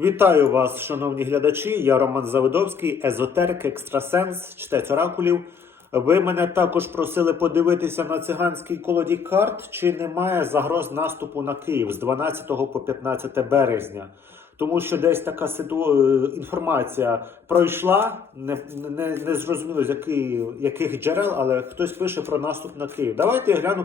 Вітаю вас, шановні глядачі. Я Роман Завидовський, езотерик, екстрасенс, чтець оракулів. Ви мене також просили подивитися на циганський колоді карт, чи немає загроз наступу на Київ з 12 по 15 березня. Тому що десь така ситу... е, інформація пройшла, не, не, не зрозуміло з який, яких джерел, але хтось пише про наступ на Київ. Давайте я гляну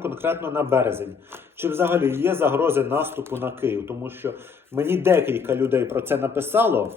конкретно на березень. Чи взагалі є загрози наступу на Київ? Тому що мені декілька людей про це написало,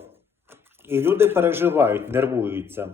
і люди переживають, нервуються.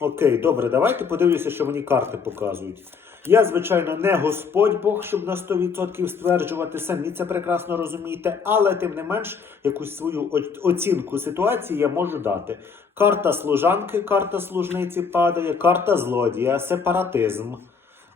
Окей, добре, давайте подивлюся, що мені карти показують. Я, звичайно, не Господь Бог, щоб на 100% стверджувати, самі це прекрасно розумієте, але тим не менш, якусь свою оцінку ситуації я можу дати. Карта служанки, карта служниці падає, карта злодія, сепаратизм.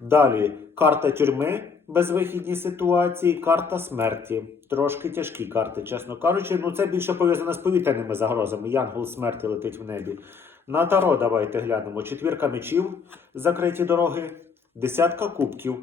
Далі карта тюрми, безвихідні ситуації, карта смерті. Трошки тяжкі карти, чесно кажучи. Ну це більше пов'язано з повітряними загрозами. Янгол смерті летить в небі. На таро давайте глянемо. Четвірка мечів, закриті дороги, десятка кубків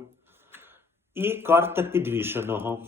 і карта підвішеного.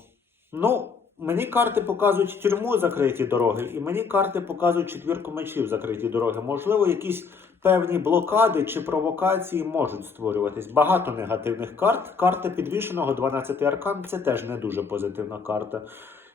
Ну, мені карти показують тюрму закриті дороги, і мені карти показують четвірку мечів закриті дороги. Можливо, якісь певні блокади чи провокації можуть створюватись. Багато негативних карт. Карта підвішеного 12 аркан це теж не дуже позитивна карта.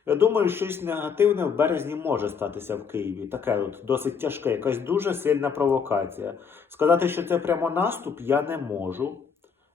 Я думаю, щось негативне в березні може статися в Києві. Таке от досить тяжке, якась дуже сильна провокація. Сказати, що це прямо наступ, я не можу.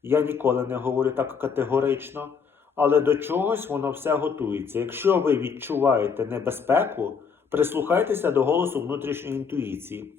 Я ніколи не говорю так категорично, але до чогось воно все готується. Якщо ви відчуваєте небезпеку, прислухайтеся до голосу внутрішньої інтуїції.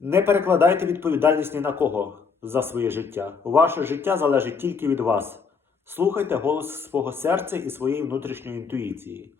Не перекладайте відповідальність ні на кого за своє життя. Ваше життя залежить тільки від вас. Слухайте голос свого серця і своєї внутрішньої інтуїції.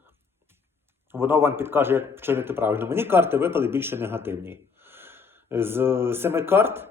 Воно вам підкаже, як вчинити правильно. Мені карти випали більше негативні. З семи карт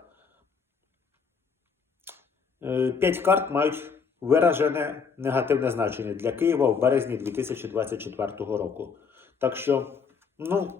Е, П'ять карт мають виражене негативне значення для Києва в березні 2024 року. Так що, ну,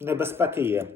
небезпеки є.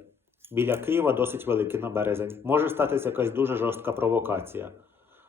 Біля Києва досить великі на березень. Може статися якась дуже жорстка провокація.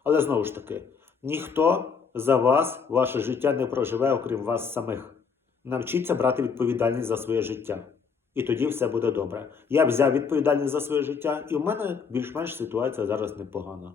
Але знову ж таки, ніхто за вас ваше життя не проживе, окрім вас самих. Навчіться брати відповідальність за своє життя. І тоді все буде добре. Я взяв відповідальність за своє життя, і в мене більш-менш ситуація зараз непогана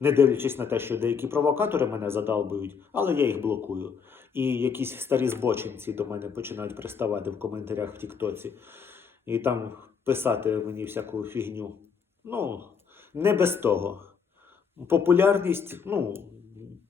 не дивлячись на те, що деякі провокатори мене задалбують, але я їх блокую. І якісь старі збочинці до мене починають приставати в коментарях в Тіктоці і там писати мені всяку фігню. Ну, не без того. Популярність, ну,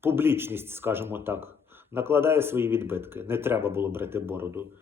публічність, скажімо так, накладає свої відбитки. Не треба було брати бороду.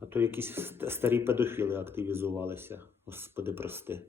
А то якісь старі педофіли активізувалися. Господи, прости.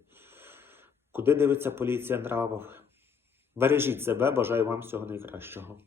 Куди дивиться поліція нравов? Бережіть себе, бажаю вам всього найкращого.